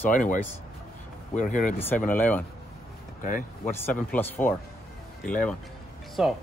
So anyways, we're here at the 7-Eleven. Okay, what's 7 plus 4? 11. So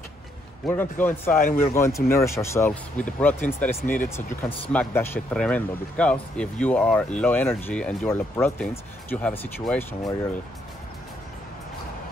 we're going to go inside and we're going to nourish ourselves with the proteins that is needed so you can smack that shit tremendo. Because if you are low energy and you are low proteins, you have a situation where you're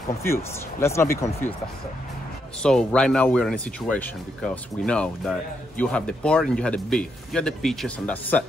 confused. Let's not be confused. So right now we're in a situation because we know that you have the pork and you have the beef. You have the peaches and that's it.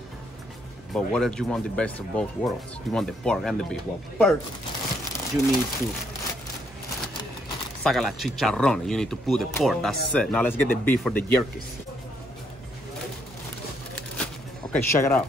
But what if you want the best of both worlds? You want the pork and the beef. Well, first you need to saca la chicharrón. You need to put the pork. That's it. Now let's get the beef for the jerkies. Okay, check it out.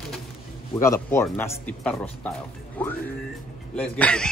We got the pork, nasty perro style. Let's get it.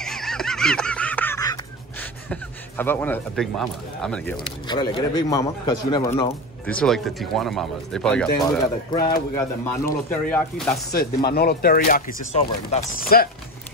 How about one a, a Big Mama? I'm gonna get one. of these. Órale, get a big mama, because you never know. These are like the Tijuana Mamas. They probably and got then we got the crab, we got the Manolo teriyaki. That's it. The Manolo teriyaki is over. That's it.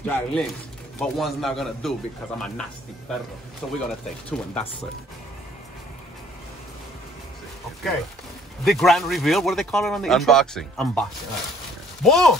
Jack Link. But one's not gonna do because I'm a nasty perro. So we're gonna take two and that's it. Okay. The grand reveal, what do they call it on the intro? Unboxing. Unboxing. Boom!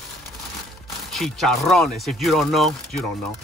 Chicharrones. If you don't know, you don't know.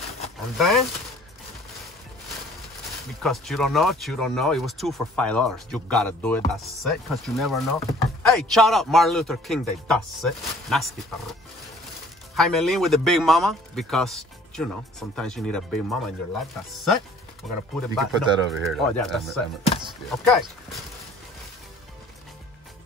And then, because you don't know, you don't know, it was two for five dollars. You gotta do it. That's it. Because you never know. Hey, shout out Martin Luther King Day. That's it. Nasty perro. Jaime Lin with the big mama because you know sometimes you need a big mama in your life. That's it. We're gonna put it You back. can put No. that over here. Oh yeah, that's I'm- it. I'm- yeah. Okay.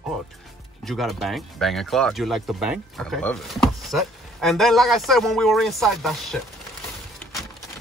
Oh, you got a bang? Bang a clock. Do you like the bang? I love it. That's it. And then, like I said, when we were inside that shit,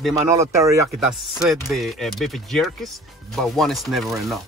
the Manolo teriyaki, that's it, the uh, beef jerkies, but one is never enough.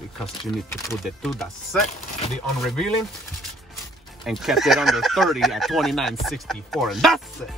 Because you need to put the two, that set The unrevealing, and kept it under 30 at 29.64, and that's it.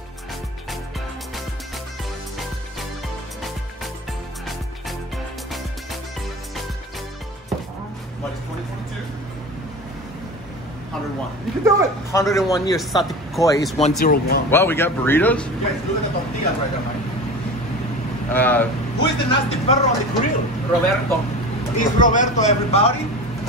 Can do it. 101 years Saticoy is 101. Wow, we got burritos. Guys, look at the tortillas right there, man. Uh, Who is the nasty perro on the grill? Roberto. Is Roberto, everybody.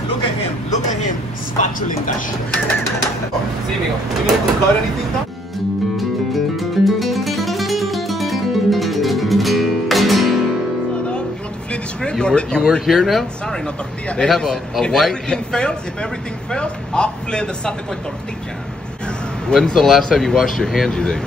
Look at him. Look at him spatuling that shit. Sí, amigo. You need to cut anything down? Script? you or work. You work here now. Sorry, no tortilla. They have a- a if white- everything fails, if everything fails, I'll flip the Saticoy tortilla. When's the last time you washed your hands? You think?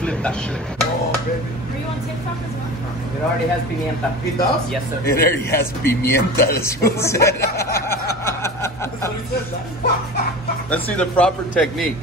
Flip that shit. Are you on TikTok as well? It already has pimienta. It does? Yes, sir. It already has pimienta, that's what it said. Let's see the proper technique.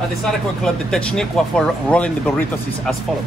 At the Saticoy Club, the technique for rolling the burritos is as follows.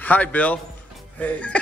Hi, Bill. Hey.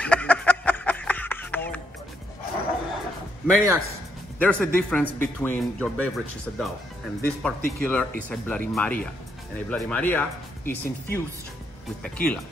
Maniacs, there's a difference between your beverage is a dove, and this particular is a Bloody Maria. And a Bloody Maria is infused with tequila.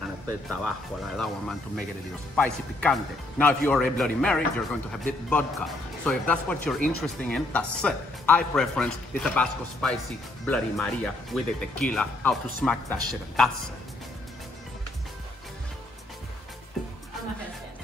And a bit tabasco, la verdad, man, to make it a little spicy, picante. Now, if you are a Bloody Mary, you're going to have the vodka. So if that's what you're interested in, that's it. I preference the Tabasco spicy Bloody Maria with the tequila out to smack that shit, that's it.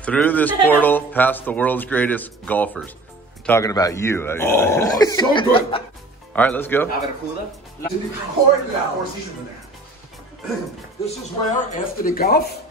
Through this portal, past the world's greatest golfers. I'm talking about you. I- Oh, so good. All right, let's go. This is where, after the golf,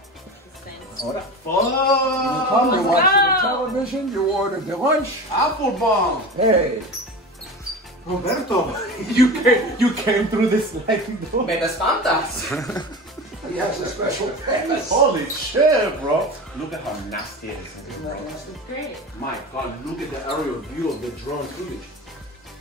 Oh, come, you watch the television, you order the lunch. apple bomb! Hey, Roberto, you came, you came through this like door. Me espantas. he has a special pass. Holy shit, bro. Look at how nasty it is. in here, bro. Great. My god, look at the aerial view of the drone footage.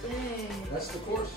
Yay. That's the course.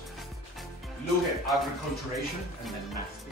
Look at agriculturation and then nasty.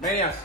Maniacs.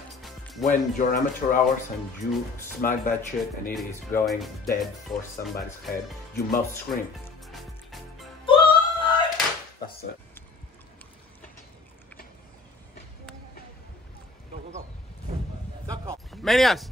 When you're amateur hours and you smack that shit and it is going dead for somebody's head, you must scream. That's it. Go, go, go. Duck call. Maniacs.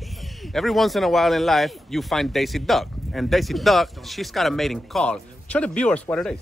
Every once in a while in life, you find Daisy Duck. And Daisy Duck, she's got a mating call. Show the viewers what it is.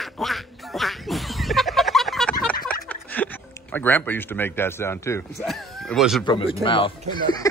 My grandpa used to make that sound too. It wasn't from his mouth. out- came out.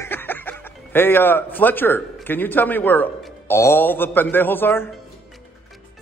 Hey, uh, Fletcher, can you tell me where all the pendejos are?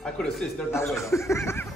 I could assist, they're that way though.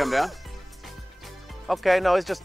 come down? Okay, no, it's just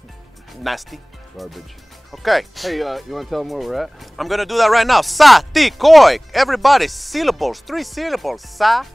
nasty. Garbage. Okay, Hey, uh, you wanna tell them where we're at? I'm gonna do that right now. Sa, ti, koi. Everybody, syllables, three syllables. Sa,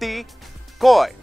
ti, koi.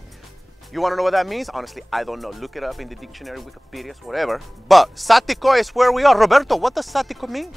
You wanna know what that means? Honestly, I don't know. Look it up in the dictionary, Wikipedia, whatever. But Saticoy is where we are. Roberto, what does Saticoy mean?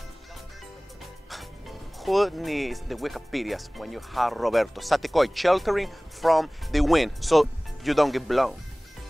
Who needs the Wikipedias when you have Roberto? Saticoy, sheltering from the wind so you don't get blown.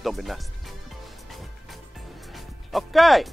Don't be nasty. Okay,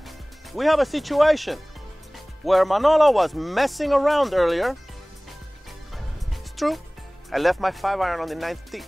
we have a situation where Manolo was messing around earlier. It's true. I left my five iron on the ninth tee.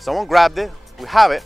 Someone grabbed it. We have it.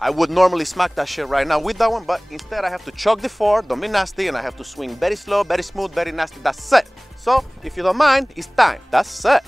I would normally smack that shit right now with that one, but instead I have to chuck the four, don't be nasty, and I have to swing very slow, very smooth, very nasty. That's it. So if you don't mind, it's time. That's it.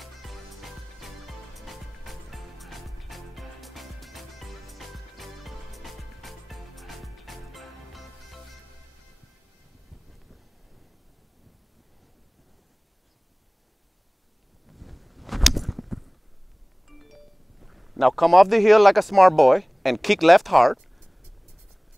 Now come off the hill like a smart boy and kick left hard.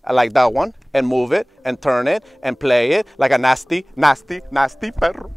I like that one. And move it and turn it and play it like a nasty, nasty, nasty perro.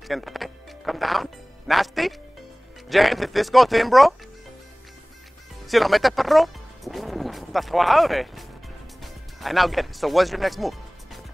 Siéntate. Come down. Nasty. James, if this goes in, bro. Si lo metes, perro. Está suave. I now get it. So what's your next move?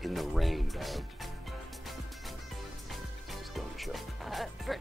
In the rain, dog. Uh, Bert.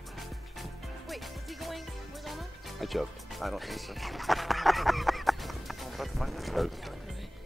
Wait, is he going horizontal? I choked. I don't think so.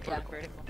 Yeah, vertical.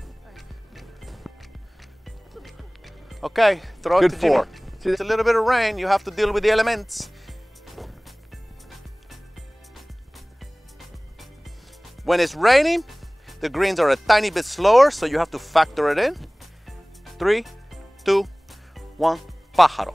Okay, throw Good it to Jimmy. four. It's a little bit of rain. You have to deal with the elements. When it's raining, the greens are a tiny bit slower, so you have to factor it in. Three, two, one, pájaro.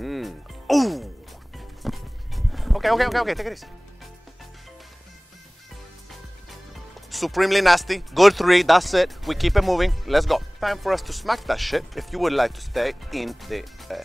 Ooh. Okay, okay, okay, okay. Take it easy. Supremely nasty. Good three. That's it. We keep it moving. Let's go. Time for us to smack that shit. If you would like to stay in the uh,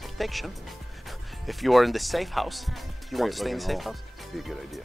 protection, if you are in the safe house, you want to stay in the safe house. Be a good idea.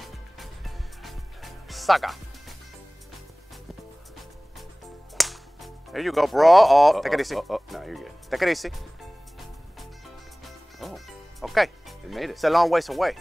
Saga. There you go, bro. Oh, take it easy. Oh, oh, no, you're good. Take it easy. Oh, Okay. it made it. It's a long ways away.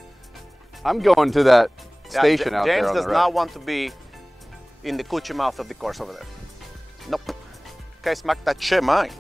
I'm going to that station Ja- out James there on does the not want to be in the coochie mouth of the course over there. Nope. Okay, smack that shit, mine.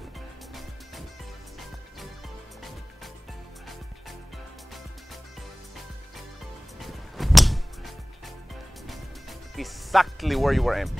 Exactly where you were aiming.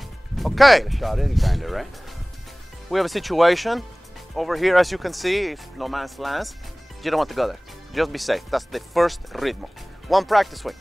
Okay, shot in, kinda, right? we have a situation over here, as you can see, no man's land. You don't want to go there. Just be safe. That's the first ritmo. One practice swing.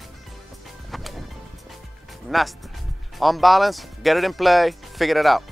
Nasty. Unbalanced, get it in play, figure it out.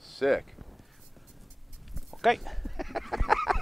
Sick. Okay.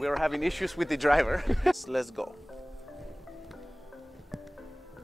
We are having issues with the driver. Let's go.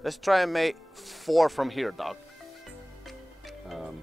Let's try and make four from here, dog. Um,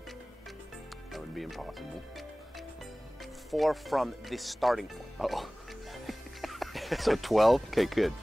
that would be impossible. Four from the starting point. Oh. so 12? Okay, good.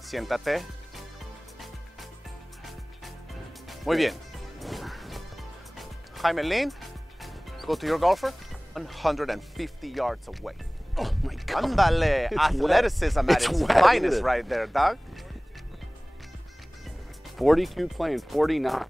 Siéntate. Muy bien. Jaime Lin, go to your golfer 150 yards away. Oh my God. Ándale, It's wet. athleticism at It's its, wet, finest it. right there, dog. 42 playing 49.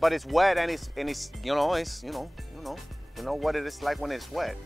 But it's wet and it's and it's you know it's you know you know you know what it is like when it's wet.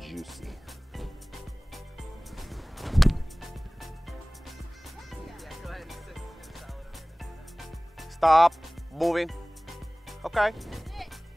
Juicy. Stop moving. Okay.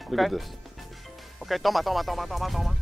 Look Okay. at this. Okay, toma, toma, toma, toma, toma.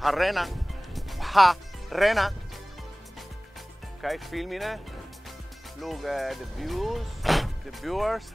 Arena. Ha, rena. Okay, filming it. Look at the views, the viewers.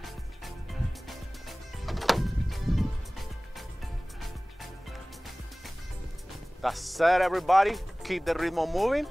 That's it, everybody. Keep the rhythm moving.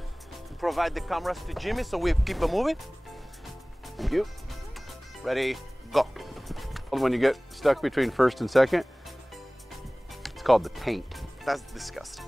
Provide the cameras to Jimmy so we keep it moving. Thank you. Ready, go. When you get stuck between first and second, it's called the taint. That's disgusting.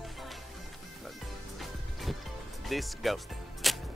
Disgusting.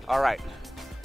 All right.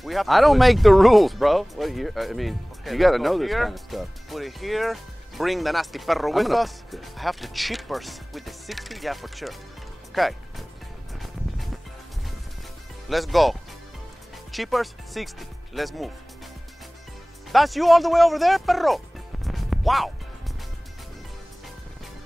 We have I don't put- make the rules, bro. What you? I mean, Okay, you got to know this here. kind of stuff. Put it here. Bring the nasty perro with us. I have the cheapers with the 60, yeah, for sure. Okay. Let's go. Cheapers, 60. Let's move. That's you all the way over there, perro. Wow.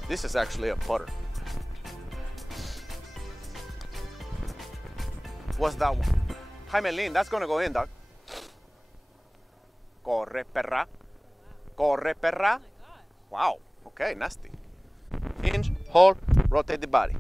This is actually a putter. What's that one? Jaime Lin, that's gonna go in, dog. Corre, perra. Corre, perra. Oh wow. Okay, nasty. Hinge, hold, rotate the body.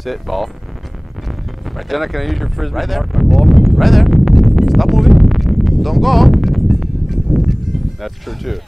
Sit, ball. Right there. Jenna, can I use your frisbee? Right there. Right there. Stop moving. Don't go. That's true too.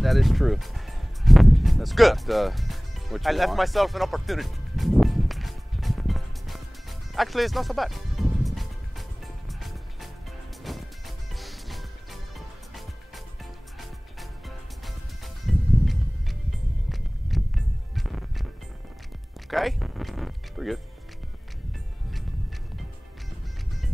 That is true. That's Good. Not, uh, what you I left want. myself an opportunity. Actually, it's not so bad.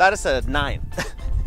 That is a nine.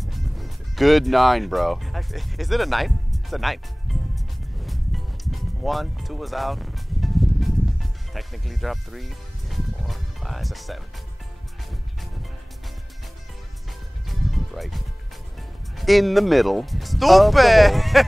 Good nine, bro. is it a nine? It's a nine. One, two was out. Technically drop three, four, five. It's a seven. Right. In the middle. the Stupid! hole.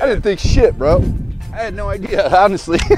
I didn't think shit, bro. I had no idea, honestly.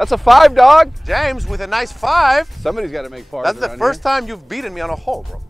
That's a five, dog. James with a nice five. Somebody's got to make par. That's the first time you've beaten me on a hole, bro.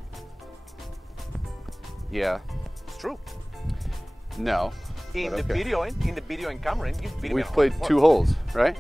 Yeah. It's true. No. In the okay. video, in, in the video and Cameron, you've beaten me We've on played hole two holes, right?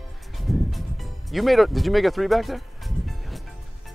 You made a. Did you make a three back there?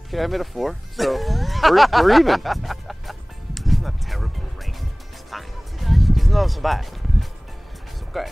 Okay, I made a four. So we're, we're even. It's not terrible rain. It's fine. It's not so bad. It's okay.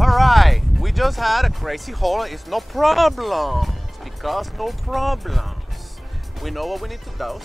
All right, we just had a crazy hole. It's no problem because no problems. We know what we need to do,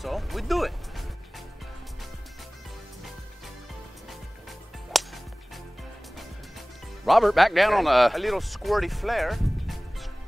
so we do it. Robert, back down on a uh, a. little squirty flare.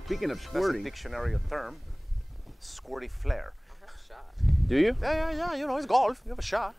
Speaking of That's a squirting, dictionary term. Squirty flare. do you? Yeah, yeah, yeah. You know, it's golf. You have a shot.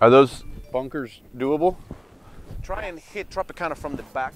Are those bunkers doable? Try and hit Tropicana from the back,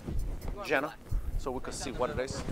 Jenna, so we can see what it is.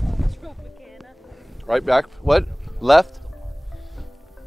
Right back. What? Left?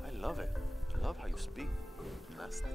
I love it. I love how you speak. Nasty.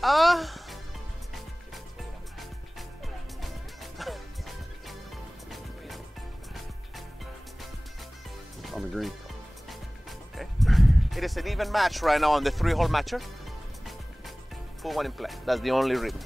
Ah. On the green. Okay. It is an even match right now on the three-hole matcher. Put one in play. That's the only rhythm.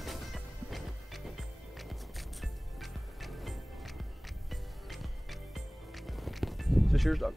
Is this yours, dog?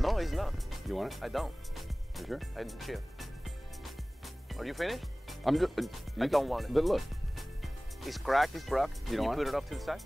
No, it's not. You want it? I don't. You sure? I didn't chill. Are you finished? I'm just. Uh, I don't want it. But look, It's cracked, it's broke. You don't you put it off to the side?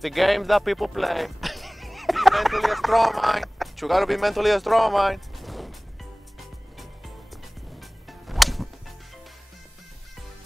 The games that people play. be mentally a strong mind. You gotta be mentally a strong mind.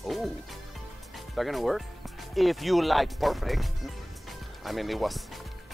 oh, is that gonna work? If you like perfect, I mean, it was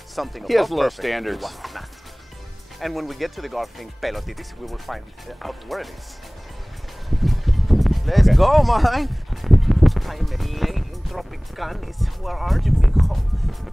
something He has low perfect. standards. It was not. And when we get to the golfing pelotitis, we will find out where it is. Let's Okay. go, man. In Tropicanis. Where are you, mijo?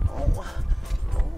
Oh,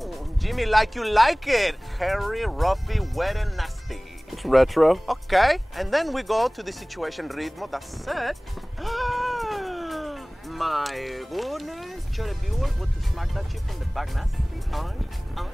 oh, Jimmy, like you like it. Hairy, roughy, wet, and nasty. It's retro. Okay, and then we go to the situation ritmo that said, my goodness, Cherry viewers, want to smack that chip from the back nasty? On, on,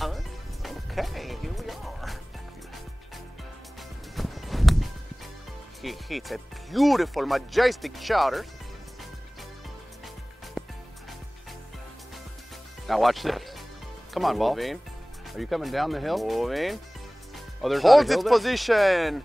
on. Okay, here we are. He hits a beautiful, majestic charter. Now watch this. Come on, ball. Moving, Are you coming down the hill? moving. Oh, there's Holds its there? position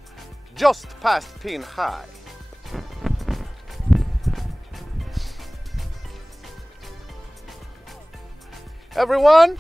just past pin high. Everyone,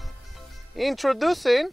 introducing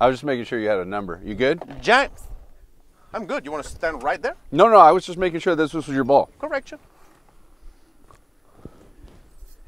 I was just making sure you had a number. You good? James. I'm good. You want to stand right there? No, no. I was just making sure this was your ball. Correction.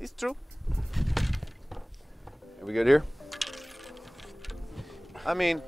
It's true. Are we good here? I mean,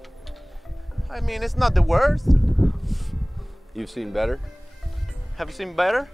I mean, it's not the worst. You've seen better. Have you seen better?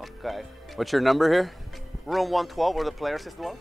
Okay. What's your number here? Room 112 where the players is dwell.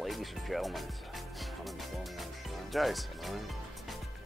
Ladies and gentlemen, it's coming flowing on Jace. A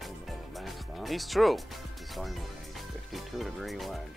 little bit of a back stomp. It's true. He's with a 52 degree wedge.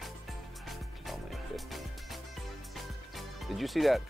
Only a 50. Did you see that?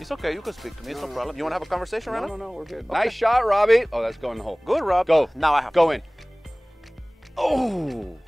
It's okay. You can speak to me. It's no, No, no. problem. You want to have a conversation right No, now? no, no, we're good. Okay. Nice shot, Robbie. Oh, that's going in the hole. Good, Rob. Go. Now I have. Go in. Oh,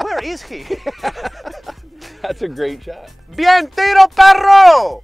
Where is he? that's a great shot. Bien tiro, perro!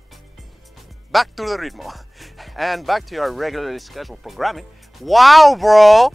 Back to the ritmo. And back to your regularly scheduled programming. Wow, bro!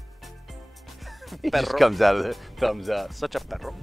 He just comes out of the thumbs up. Such a perro.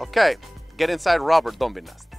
Okay, get inside Robert, don't be nasty.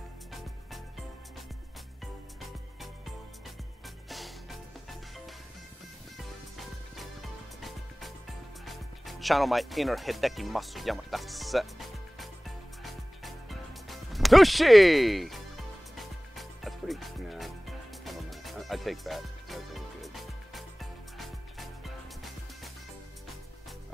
Channel my inner Hideki Matsuyama, that's it. Sushi. That's pretty. Yeah, I don't know. I, I take that. That thing's good.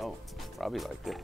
Oh, Robbie liked it.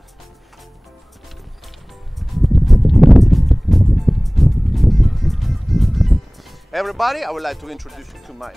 Everybody, I would like to introduce you to my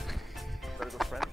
very good friend,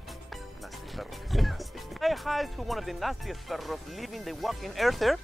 Nasty Perro. Nasty. Say hi to one of the nastiest perros living the walking earth here,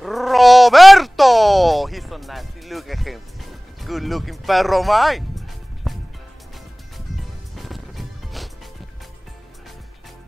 Roberto! He's so nasty, look at him. Good looking perro mine.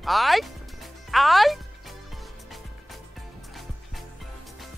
I, I,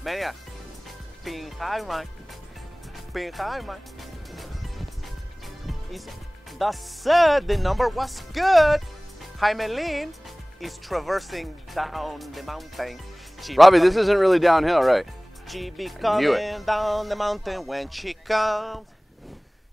Mania, ping high mine, ping high mine is that said the number was good. Jaime Lin is traversing down the mountain. She Robbie, this isn't really downhill, right? She be coming down the mountain when she comes.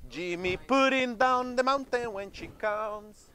Jimmy putting down the mountain when she comes.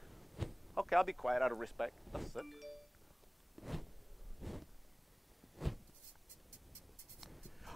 Okay, I'll be quiet out of respect. That's it.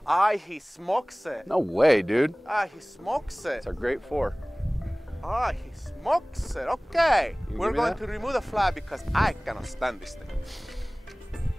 Ah, he smokes it. No way, dude. Ah, he smokes it. It's our great four. Ah, he smokes it. Okay. We're going that? to remove the fly because I cannot stand this thing.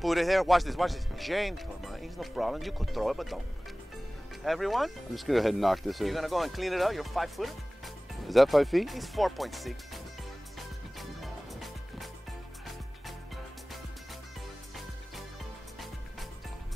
Put it here. Watch this. Watch this. Man. It's no problem. You could throw it, but don't. Everyone, I'm just gonna go ahead and knock this in. you're gonna go and clean it up. You're five footer. Is that five feet? He's 4.6.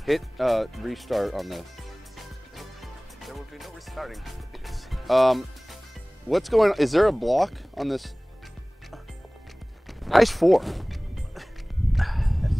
Hit uh, restart on the. There will be no restarting. Um, what's going on? Is there a block on this? Nice four.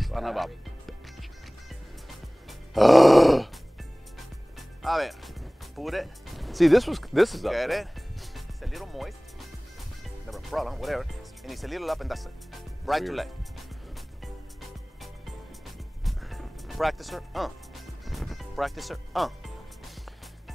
Son of a. A ver, put it, See, this was this is up. get it. It's a little moist. Never a problem, whatever. And it's a little up and that's it. Right to Weird. left. Practicer, uh. Practicer, uh.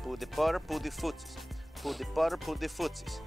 Put the butter, put the footsies. Put the butter, put the footsies.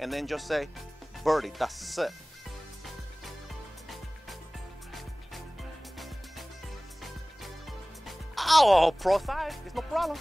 And then just say, birdie, that's it. Oh, pro side, it's no problem.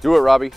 Do it, Robbie.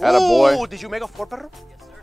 Atta boy. Did you make a four, perro?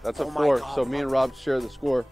That's a Oh four. God, so me and Rob share the score.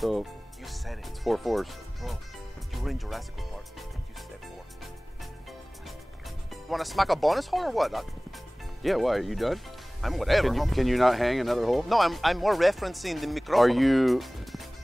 So You said it. it's four fours. You were in Jurassic Park. You said four. Want to smack a bonus hole or what? Yeah. Why? Are you done? I'm whatever. Can you can you not hang another hole? no, I'm, I'm more referencing the microphone. Are you?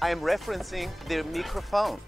I am referencing the microphone.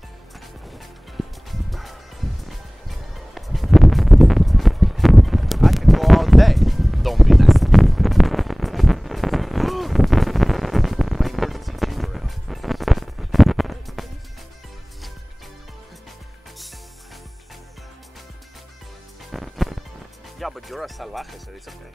But you're a salvaje, so it's okay.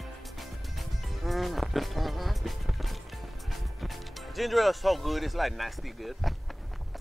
Ginger ale is so good, it's like nasty good.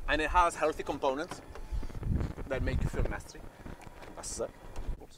And it has healthy components that make you feel nasty. That's it. Oops.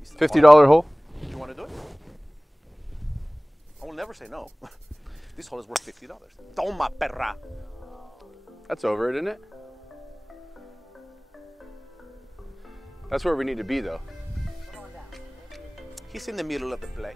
It's the Fifty part- hole. You want to do it? I will never say no. this hole is worth fifty dollars. Toma perra. That's over it, isn't it? That's where we need to be, though. He's in the middle of the play.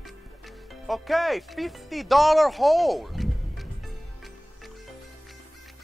Okay, fifty dollar hole.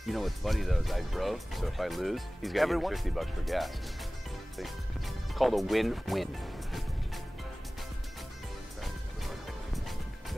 You know what's funny though is I drove, so if I lose, he's got Everyone- fifty bucks for gas. It's called a win-win.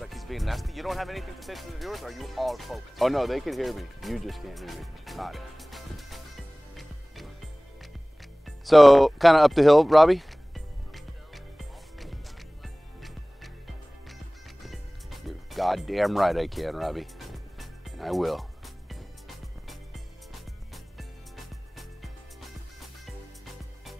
Like he's being nasty. You don't have anything to say to the viewers? Or are you all focused? Oh no, they can hear me. You just can't hear me. Got it. So kind of up the hill, Robbie. You're goddamn right I can, Robbie, and I will.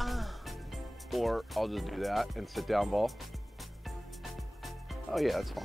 Ah. Or I'll just do that and sit down ball. Oh yeah, that's fine.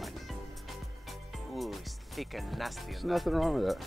Ooh, it's thick and nasty. There's nothing wrong with that.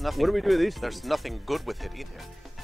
nothing. What do we do with these There's things? nothing good with it either.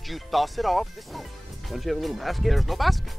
Do you toss it off this side. Don't you have a little basket? There's no basket.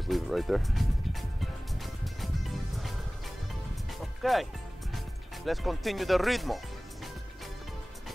Just leave it right there. Okay. Let's continue the ritmo.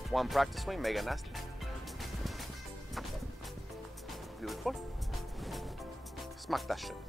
One practice swing, mega nasty. Beautiful. Smack that shit.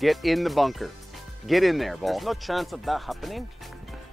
Get in the bunker. Get in there, ball. There's no chance of that happening.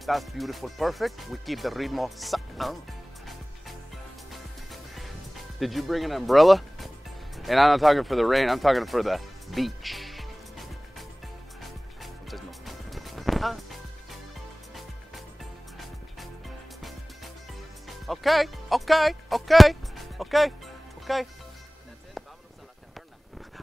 That's beautiful, perfect. We keep the ritmo. uh. Did you bring an umbrella? And I'm not talking for the rain, I'm talking for the beach. No. Ah. Okay, okay, okay, okay, okay.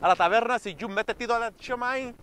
A la taberna, si you métete a la chama ahí.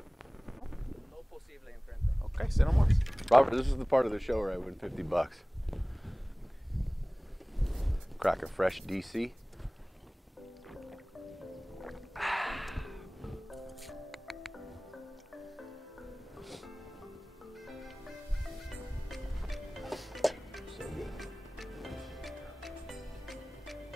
Okay, say no more. Robert, this is the part of the show where I win 50 bucks. Crack a fresh DC.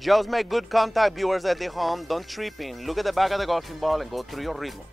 Just make good contact, viewers at the home. Don't trip in. Look at the back of the golfing ball and go through your ritmo.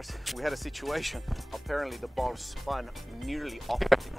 Viewers, we had a situation. Apparently, the ball spun nearly off the tee.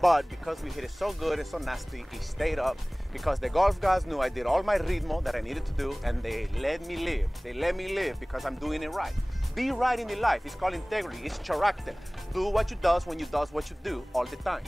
But because we hit it so good and so nasty, it stayed up. Because the golf guys knew I did all my ritmo that I needed to do, and they let me live. They let me live because I'm doing it right. Be right in the life. It's called integrity. It's character. Do what you does when you does what you do all the time.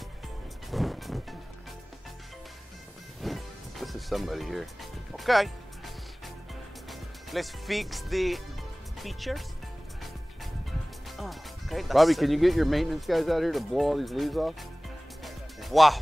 this is somebody here. Okay. Let's fix the features. Oh, okay. that's Robbie, it. can you get your maintenance guys out here to blow all these leaves off? Wow.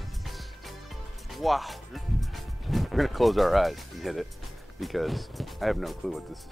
Wow. We're gonna close our eyes and hit it because I have no clue what this is.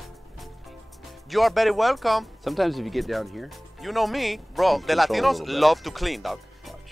You are very welcome. Sometimes if you get down here, You know me, bro. The Latinos love to clean, dog. watch.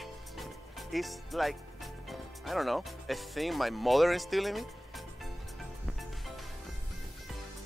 It's like, I don't know, a thing my mother instilled in me.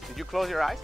Did you close your eyes?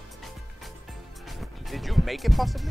Did you make it possibly?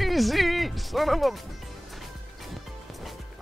Easy, son of a.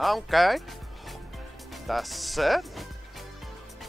Okay. That's it.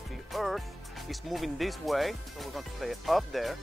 The earth is moving this way, so we're going to play it up there.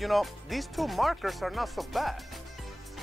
You know, these two markers are not so bad.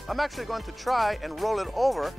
I'm actually going to try and roll it over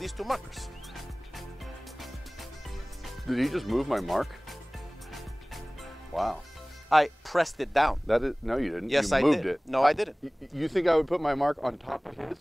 these two markers. Did he just move my mark? Wow. I pressed it down. That is no, you didn't. Yes, you I moved did. it. No, I didn't. Y- You think I would put my mark on top of his?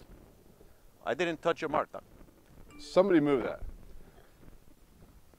I didn't touch your mark, dog. Somebody move that.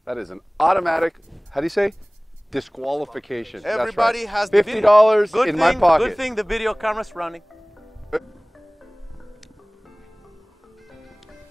That is an automatic. How do you say? Disqualification. That's right. Everybody has the fifty video. dollars Good in thing, my pocket. Good thing the video camera's running.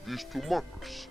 These two markers.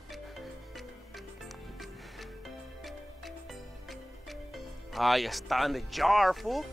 Ahí stand the jar, fool.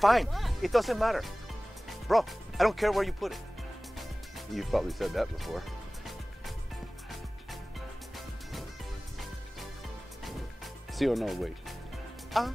Fine. It doesn't matter. Bro, I don't care where you put it. You've probably said that before. See or no? Wait. Ah.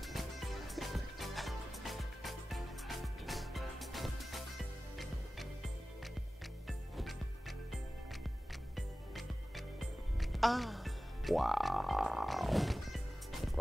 Wow.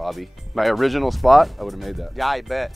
Robbie, my original spot, I would have made that. Yeah, I bet.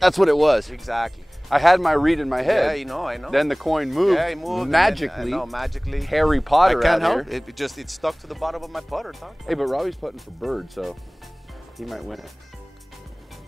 That's what it was. Exactly. I had my read in my head. Yeah, you know, I know. Then the coin moved. yeah, it moved. and then- magically. I know, magically. Harry Potter I can't out help here. it. It just it stuck to the bottom of my putter, dog. Hey, but Robbie's putting for bird, so he might win it.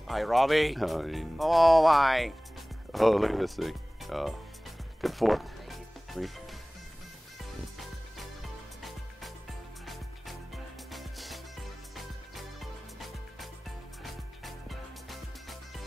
Hi, Robbie. Oh, I mean- Oh my. oh, look at this thing. Oh, good four.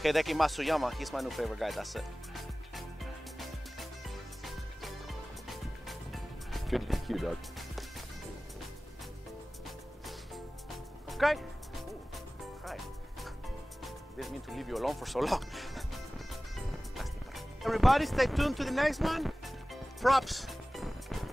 Hideki Matsuyama, he's my new favorite guy. That's it. Good DQ, Doug. Okay. Ooh, right. Didn't mean to leave you alone for so long. Everybody, stay tuned to the next one. Props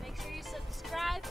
Make sure you subscribe.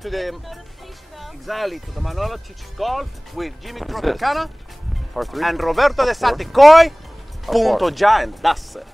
to the Notification bell. exactly to the Manolo Teaches Golf with Jimmy Tropicana Par three. And Roberto de four. Santicoy. How Punto far? ya, and that's it.